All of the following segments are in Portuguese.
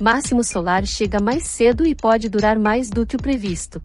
máximo solar chega mais cedo e pode durar mais do que o previsto.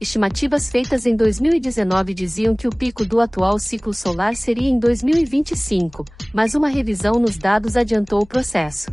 Estimativas feitas em 2019 diziam que o pico do atual ciclo solar seria em 2025, mas uma revisão nos dados adiantou o processo.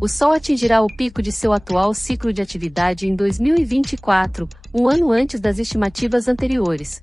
O Sol atingirá o pico de seu atual ciclo de atividade em 2024, um ano antes das estimativas anteriores.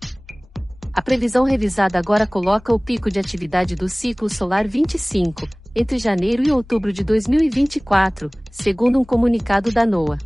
A previsão revisada agora coloca o pico de atividade do ciclo solar 25, entre janeiro e outubro de 2024, segundo um comunicado da NOAA.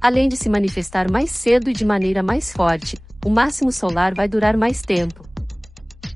Além de se manifestar mais cedo e de maneira mais forte, o máximo solar vai durar mais tempo.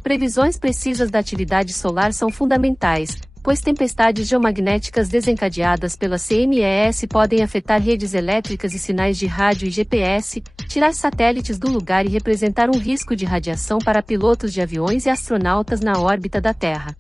Previsões precisas da atividade solar são fundamentais, pois tempestades geomagnéticas desencadeadas pela CMES podem afetar redes elétricas e sinais de rádio e GPS, tirar satélites do lugar e representar um risco de radiação para pilotos de aviões e astronautas na órbita da Terra.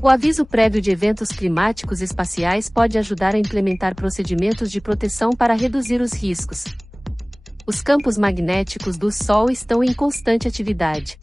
O aviso prévio de eventos climáticos espaciais pode ajudar a implementar procedimentos de proteção para reduzir os riscos. Os campos magnéticos do Sol estão em constante atividade.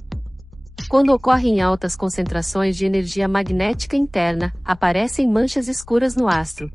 Quando ocorrem altas concentrações de energia magnética interna, aparecem manchas escuras no astro.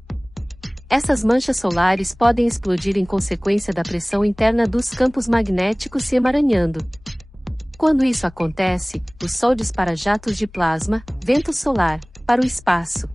Essas manchas solares podem explodir em consequência da pressão interna dos campos magnéticos se emaranhando. Quando isso acontece, o Sol dispara jatos de plasma, vento solar, para o espaço.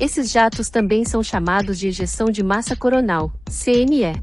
Esses jatos também são chamados de ejeção de massa coronal, CME.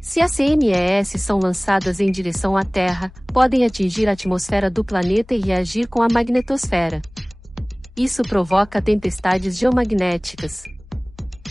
Se as CMES são lançadas em direção à Terra, podem atingir a atmosfera do planeta e reagir com a magnetosfera. Isso provoca tempestades geomagnéticas.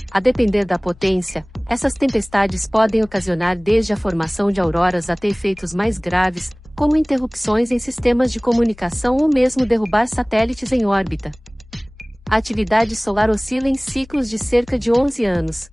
A depender da potência, essas tempestades podem ocasionar desde a formação de auroras até efeitos mais graves, como interrupções em sistemas de comunicação ou mesmo derrubar satélites em órbita. A atividade solar oscila em ciclos de cerca de 11 anos.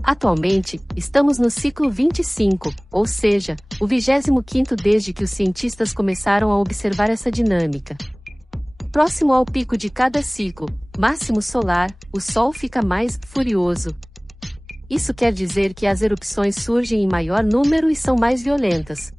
Atualmente, estamos no ciclo 25, ou seja, o 25 desde que os cientistas começaram a observar essa dinâmica. Próximo ao pico de cada ciclo, máximo solar, o Sol fica mais furioso. Isso quer dizer que as erupções surgem em maior número e são mais violentas.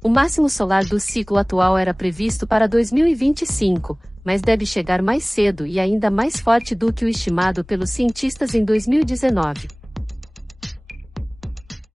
O máximo solar do ciclo atual era previsto para 2025, mas deve chegar mais cedo e ainda mais forte do que o estimado pelos cientistas em 2019.